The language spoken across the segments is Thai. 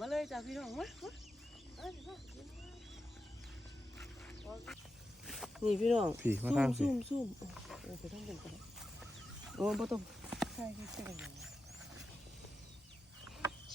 มาเลยจ้ะพี่น้องมามานี่พี่น้องพี่มาซุ่ทางมสิซุ่มซุ่มโอ้ไปทางบนกันโอ้บ่ต้องใช่ใช่ใช่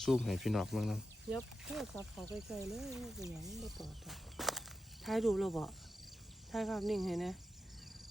ซูมให้พี่น้องเบิ่งนำยับโทรศัพท์เขาไปไกลๆเลยมันเป็นหยังบ่ตอบอะถ่ายรูปเราบ่ถ่ายภาพนิ่งให้นะ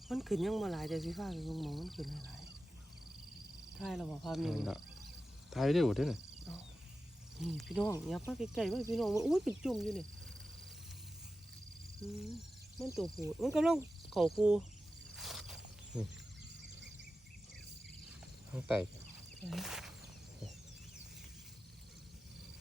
มันขึ้นยังบ่หลายแต่สิฟ้าเป็นมองมันขึ้นหลายๆถ่ายเราบ่ภาพนิ่งนั่นล่ะถ่ายได้บ่เด้อนี่ นี่พี่น้องอย่ามาไกลๆว่าพี่น้องมันอุ้ยเป็นจุ่มอยู่นี่อืมมันตัวผู้มันกำลังเข่าคูทางใต้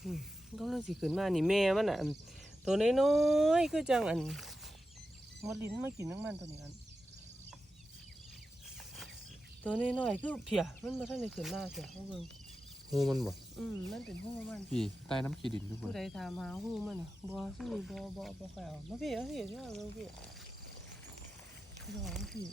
อืมมันกำลังสิขึ้นมานี่แม่มันอะอันตัวน้อยๆก็จังอันมดลิ้นมากินน้ำมันตัวนี้อันตัวน้อยๆคือเพียมันมาท่านได้ขึ้นมาเสียเขาเบิ่งหูมันบ่ อืมมันเป็นหูมันพี่ใต้น้ำขี้ดินอยู่บ่ผู้ใดถามหาหูมันอะบัวซึ่งมีบัวบัวบัวไข่ออกมาพี่เอาพี่เชื่อเราพี่พี่น้องพี่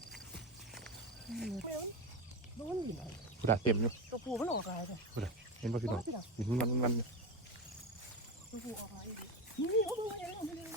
นี่แม่มันโดนดินอะไรผู้ใดเต็มอยู่ตัวผู้มันออกอะไรเลยเห็นบ่พี่น้องพี่น้องเห็นมันมันตัวผู้ออกอะไรนี่นี่เอาดูเองเอาดูเอง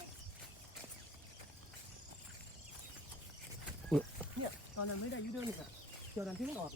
เนี่ยตอนนั้นไม่ได้อยูเดินนี่ค่ะเจอตอนที่มันออก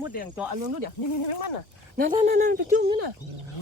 มดแดงเจาะอันนู้นนู้นเดี๋ยวนี่นี่นี่แม่งมันน่ะ นั่นนั่นนั่นนั่นไปจุ่มอยู่น่ะ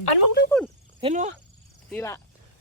อันมองทั้งคนเห็นบ่นี่ล่ะ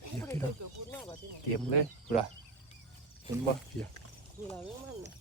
พี่ผู้ใดพี่เคน้อยงเกิดพูดมากกว่าที่ไหนเต็มเลยผู้ใดเห็นบ่พี่นี่ล่ะแม่งมันน่ะ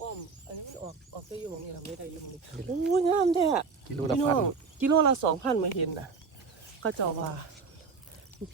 อ้อมอันนี้มันออกออกไปอยู่ตรงนี้ล่ะไม่ได้ลืมเลยโอ้ยงามแท้กิโลละพี่น้พัอนงกิโลละสองพันมาเห็นน่ะก็เจ้าว่า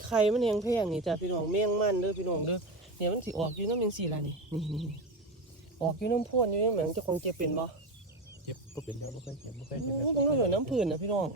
ไข่มันแหงแพงนี่จ้ะพี่น้องเมี่ยงมันเด้อพี่น้องเด้อเนี่ยมันสิออกอยู่น้ำยังสี่ละนี่นี่นี่นี่ออกอยู่น้ำพ่นอยู่น้ำเหมือนเจะคงเจ็บเป็นบ่ เจ็บบ่เป็นแล้วบ่เคยเห็นบ่เคยโอ้เห็นตรงนั้นเหลือน้ำผื่นนะพี่น้อง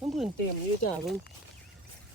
น้ำผื่นเต็มอยู่จ้ะเบิ่ง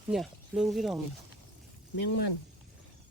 เนี่ยเบิ่งพี่น้องนี่เมี่ยงมัน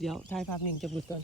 เดี๋ยวถ่ายภาพนิ่งจะบุดก่อน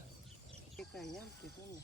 ไก่ย่างเก็บนั่นน่ะ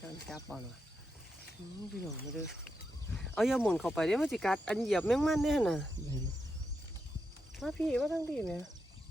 การจับเอาหน่อยอืมพี่น้องมาเด้อเอาอย่าหมุนเข้าไปเดี๋ยวมันสิกัดอันเหยียบแมงมันแน่น่ะมาพี่ว่าทั้งพี่เนี่ย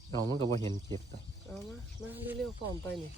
เอามันก็บ่เห็นเจ็บดอกเอามามาเร็วๆฟอร์มไปนี่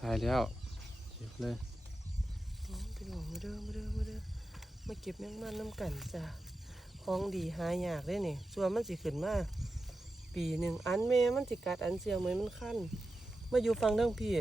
ถ่ายแล้วเจ็บเลยอ๋อพี่น้องมาเด้อมาเด้อมา เด้อมาเก็บแมงมันน้ำกันจ้ะของดีหายากเลยนี่ส่วนมันสิขึ้นมาปีหนึ่งอันแม่มันสิกัดอันเสียเหมือนมันคันมาอยู่ฟังทั้งพี่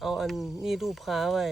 เอาอันนี้รูปขาไว้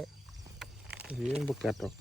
เฮ้ยบ่กัดดอก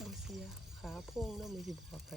บ่เสียขาโพงแล้วมันสิบอกไป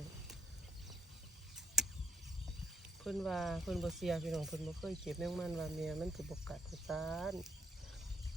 เพิ่นว่าเพิ่นบ่เสียพี่น้องเพิ่นบ่เคยเก็บแมงมันว่าแม่มันสิบ่กัดว่าซาน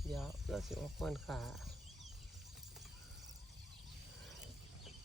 เดี๋ยวเราสิออกก่อนขา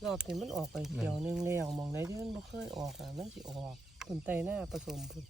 รอบนี้มันออกไปเกี่ยวหนึงแล้วหมองไหนที่มันบ่เคยออกอะมันสิออกเพิ่นไตหน้าผสมพุ่น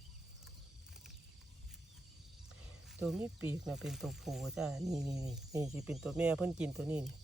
ตัวมีปีกน่ะเป็นตัวผู้จ้านี่นี่นี่นี่สิเป็นตัวแม่เพิ่นกินตัวนี้นี่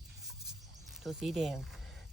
ตัวสีแดง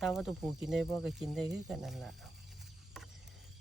ถามว่าตัวผู้กินได้บ่ก็กินได้คือกันนั่นล่ะ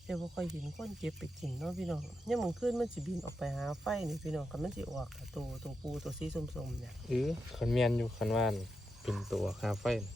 แต่บ่ค่อยเห็นคนเก็บไปกินเนาะพี่น้องเนี่ยามมันขึ้นมันสิบินออกไปหาไฟนี่พี่น้องก็มันสิออกอะตัวตัวผู้ตัวสีส้มๆเนี่ยเออคันแม่นอยู่คันว่าน่ะเป็นตัวคาไฟน่ะ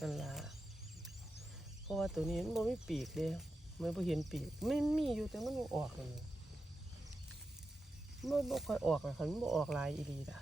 นั่นล่ะเพ ราะว่าตัวนี้มันบ่มีปีกเลยมันบ่เห็นปีกไม่มีอยู่แต่มันบ่ออกเลยมันบ่ค่อยออกอะคันมันบ่ออกหลายอีหลีล่ะ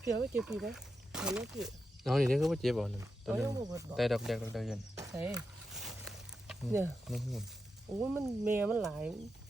เพียงไม่เก็บปีกไหมเห็นไหมพี่เอานี่นี่ก็บ่เจ็บเอานั่นตัวเอานึยังงบ่เบิดบอกแต่ดอกแดงดอกแดงยันใช่เนี่ยน้ำหูโอ้ยมันแม่มันหลาย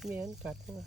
แม่มันกัดมา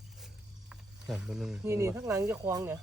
นั่นตัวนึงนี่นี่ข้างหลังจะควงเนี่ย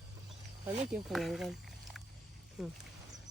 มันไม่เก็บของหลังกันอืม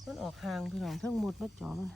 มันออกห่างพี่น้องทั้งหมดมัดจ่อมัน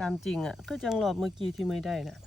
ตามจริงอะก็จังหลอบเมื่อกี้ที่ไม่ได้น่ะ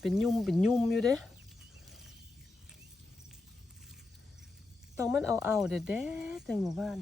เป็นยุ่มเป็นยุ่มอยู่เด้ต้องมันเอาเอาๆแดดแดดในหมู่บ้าน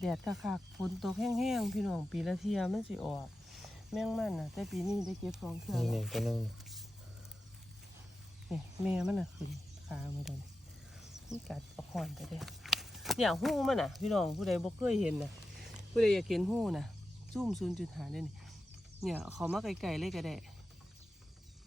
แดดคักๆฝนตกแห้งๆพี่น้องปีละเทียมันสิออก แม่งมันน่ะ แต่ปีนี้ได้เก็บสองเทื่อนี่แล้วนี่ตัวนึงนี่แม่มันน่ะขึ้นขาไม่ได้มันกัดเอาหอนไปเด้อเนี่ยหูมันน่ะ พี่น้องผู้ใดบ่เคยเห็นน่ะผู้ใดอยากเห็นหูน่ะ ซูมศูนย์จุดหาได้นี่ เนี่ยเอาเขามาไกลๆเลยก็ได้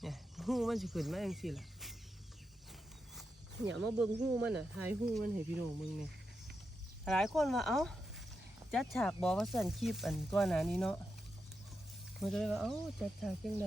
เนี่ยหูมันสิขึ้นมาจังซี่ล่ะเนี่ยมาเบิ่งหูมันน่ะทายหูมันให้พี่น้องเบิ่งเนี่ยหลายคนว่าเอ้าจัดฉากบอกว่าสั่นคลิปอันก่อนหนานี้เนาะมันก็เลยว่าเอ้าจัดฉากจังได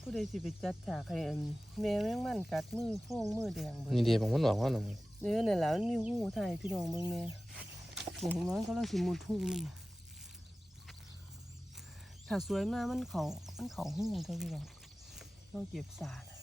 ผู้ใดสิไปจัดฉากให้อันแม่แม่งมันกัดมือโฟ้งมือแดงเบิดนี่เดียวผมมันออกว่าหน่อยเนี่ยเนี่ยและมันมีหูไทยพี่น้องเบิ่งแน่เนี่ยเห็นมั้ยเขาลังสิมุดหูมันน่ะ ถ้าสวยมากมันเขามันเขาหูเท่าพี่น้องต้องเก็บสานะ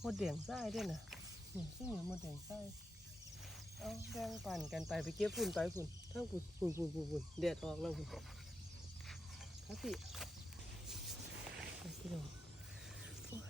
หมดแดงไส้ด้วยนะนี่ซึ่งหมดแดงไส้เอาแบ่งปั่นกันไปไปเก็บฝุ่นไปฝุ่นเท่าฝุ่นฝุ่นฝุ่นฝุ่นฝุ่นแดดออกแล้วฝุ่นครับพี่ไปพี่น้องโอ้ย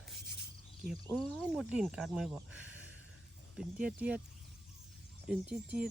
เก็บโอ้หมดดินกัดมือบ่เป็นเจียดเจียดเป็นจีดจีด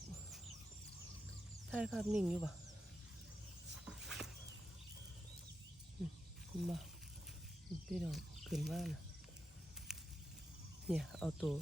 ถ่ายภาพนิ่งอยู่บ่ มาพี่น้องขึ้นมานะเนี่ย เอาตัว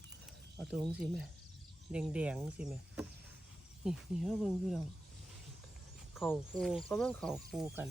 เอาตัวของสิแม่แดงแดงๆสิแม่นี่นี่มาเบิ่งพี่น้องเข่าฟูก็เบิ่งเข่าฟูกัน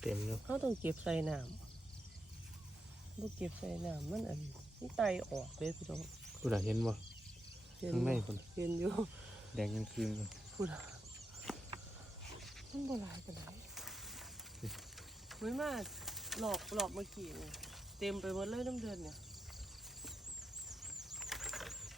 เต็มอยู่เขาต้องเก็บใส่น้ำบ่เก็บใส่น้ำมันอันนี่ไตออกเลยพี่น้องกูได้เห็นบ่เห็นข้างในอยู่พุ่นเห็นอยู่ แดงยังคืนอยู่พูดอะ มันบ่หลายกันไหนเหมือนมาหลอกหลอกเมื่อกี้เนี่ยเต็มไปหมดเลยน้ำเดือนเนี่ย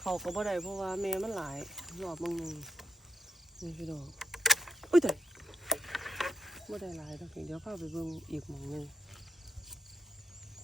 เขาก็บ่ได้เพราะว่าแม่มันหลายหลอบบางหนึงนี่พี่น้องอุ้ยแต่บ่ได้หลายดอกเดี๋ยวพาไปเบิ่งอีกหมองหนึง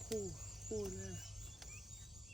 คู่คู่หน้า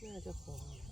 หน้าจะของ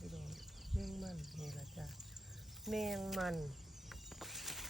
รอไปดูแมงมันนี่ละจ้ะแมงมัน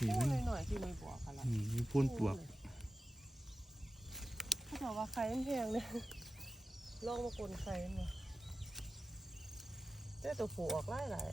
นี่พูมัดนหน่อยๆที่ไม่บอกกันละอืมมีปูนปลวกเขาบอกว่าไข่มันแพงเลยลองมากลนไข่มันมาแต่ตัวผูออกไล่หลาย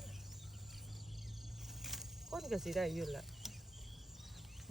ก้นก็สีได้อยุ่นนแหละ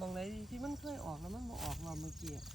มองไหนที่มันเคยออกแล้วมันบ่ออกมาเมื่อกี้อะ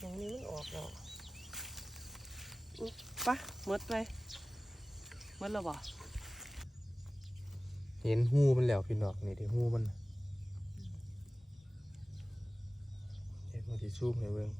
มองนี้มันออกแล้วอุ๊ยไปะหมดไปหมดแล้วบ่เห็นหูมันแล้วพี่น้องนี่ที่หูมันน่ะเห็นมาที่ซูมให้เบิ่ง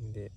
นี่เด็ด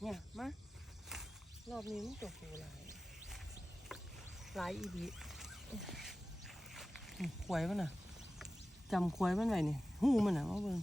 เนี่ยมารอบนี้มันตัวผูหลายหลายอีดี ขวยมันน่ะจำขวยมันไว้เนี่ยหูมันน่ะมาเบิ่ง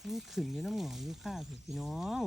มันขึ้นอยู่น้ำหงออยู่ข้าพี่พี่น้อง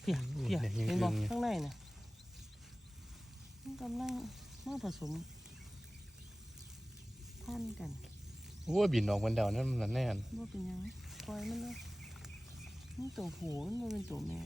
เพียเพียเห็นบอกข้างในน่ะมันกำลังมาผสมพันธุ์กันโอ้ยบินออกมันเดานั่นมันแน่นว่าเป็นหยังปล่อยมันเลยมันตัวผูมันบ่เป็นตัวแม่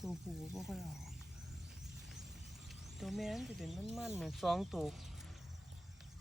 ตัวผูบ่ค่อยออก ตัวแม่มันจะเป็นมันๆเหมือนสองตัว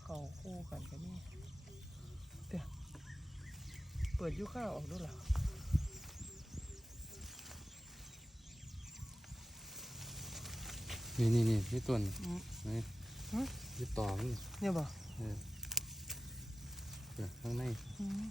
เขาคู่กันกันนี่เดี๋ยวเปิดยุค่าออกด้วยเหรอนี่นี่นี่นี่ต้นอืมนี่ฮะนี่ต่อมันเนี่ยบ่เออเออข้างในอืม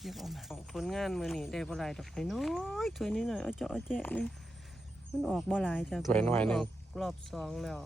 เก็บเออกมาผลงานมือนี่ได้บ่หลายดอกน้อยๆถ้วยนิดหน่อยเอาเจาะเอาแจ๊ะนึงมันออกบ่หลายจ้ะถ้วยน้อยหนึงออก รอบสองแล้ว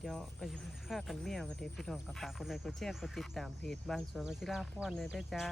เดี๋ยวก็จะฆ่ากันเมียวันนี้พี่น้องกับฝากคนไหนก็แจ้งก็ติดตามเพจบ้านสวนวชิราพรเลยได้จ้า